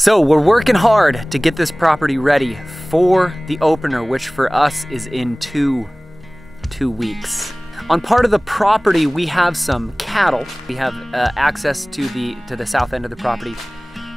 So we're working hard to get this property ready for the opener, which for us is in two, two weeks. On part of the property, we have some cattle. We have uh, access to the, to the south end of the property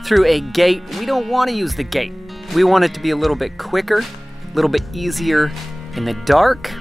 through a gate. We don't want to use the gate. We want it to be a little bit quicker, a little bit easier in the dark.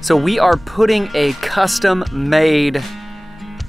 So we are putting a custom made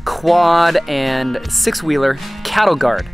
quad and six wheeler cattle guard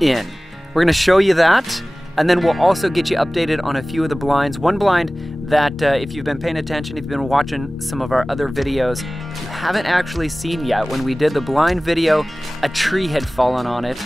in. We're gonna show you that and then we'll also get you updated on a few of the blinds. One blind that uh, if you've been paying attention, if you've been watching some of our other videos, you haven't actually seen yet. When we did the blind video, a tree had fallen on it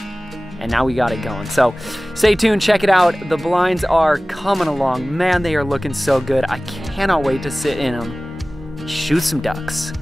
and now we got it going. So stay tuned, check it out. The blinds are coming along. Man, they are looking so good. I cannot wait to sit in them, shoot some ducks.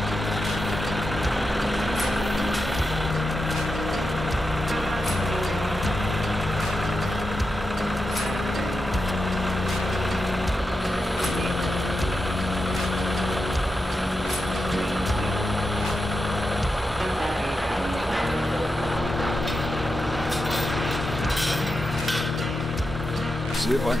See it like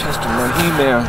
Testing my He-Man.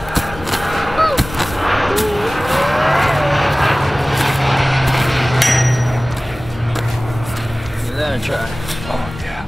Give that a try. Oh yeah.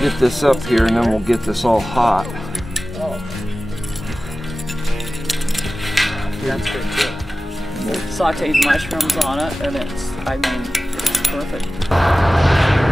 Get this up here and then we'll get this all hot. Oh. That's good too. Sauteed mushrooms on it, and it's, I mean, it's perfect.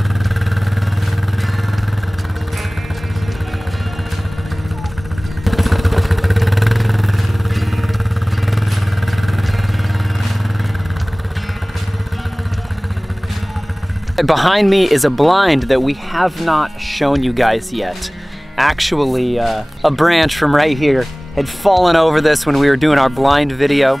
Behind me is a blind that we have not shown you guys yet. Actually, uh, a branch from right here had fallen over this when we were doing our blind video.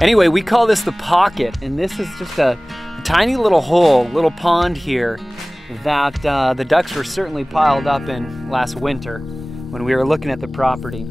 Anyway, we call this the pocket, and this is just a, tiny little hole, little pond here that uh, the ducks were certainly piled up in last winter when we were looking at the property.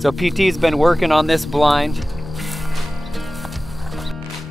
So PT's been working on this blind.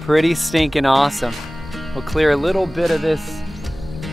Pretty stinking awesome. We'll clear a little bit of this,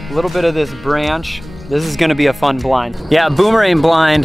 a little bit of this branch. This is gonna be a fun blind. Yeah, boomerang blind.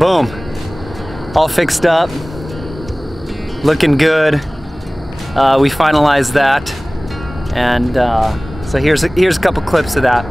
Boom. All fixed up. Looking good. Uh, we finalized that. And uh, so here's a, here's a couple clips of that.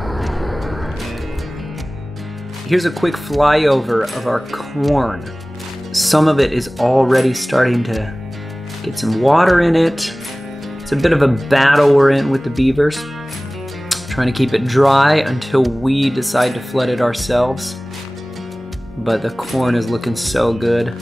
Here's a quick flyover of our corn. Some of it is already starting to get some water in it. A bit of a battle we're in with the beavers. Trying to keep it dry until we decide to flood it ourselves. But the corn is looking so good.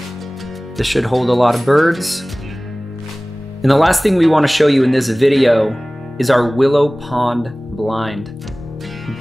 This should hold a lot of birds. And the last thing we want to show you in this video is our Willow Pond blind.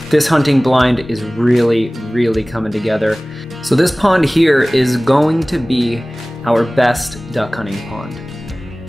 This hunting blind is really, really coming together. So this pond here is going to be our best duck hunting pond.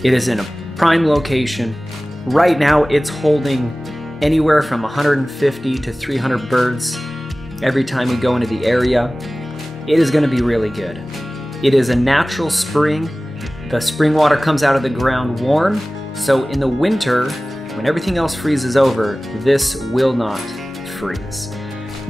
It is in a prime location. Right now it's holding anywhere from 150 to 300 birds every time we go into the area. It is gonna be really good. It is a natural spring. The spring water comes out of the ground warm, so in the winter, when everything else freezes over, this will not freeze.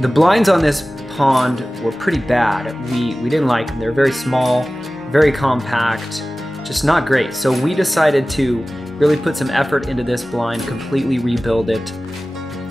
The blinds on this pond were pretty bad. We, we didn't like them. They're very small, very compact, just not great. So we decided to really put some effort into this blind, completely rebuild it,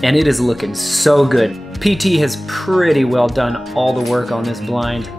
and it is looking so good. PT has pretty well done all the work on this blind,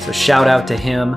so shout out to him.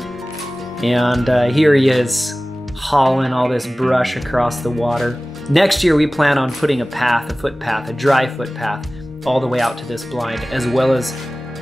And uh, here he is, hauling all this brush across the water. Next year, we plan on putting a path, a footpath, a dry footpath, all the way out to this blind, as well as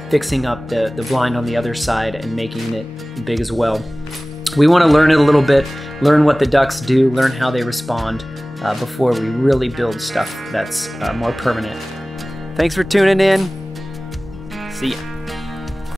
fixing up the, the blind on the other side and making it big as well. We want to learn it a little bit, learn what the ducks do, learn how they respond uh, before we really build stuff that's uh, more permanent. Thanks for tuning in. See ya.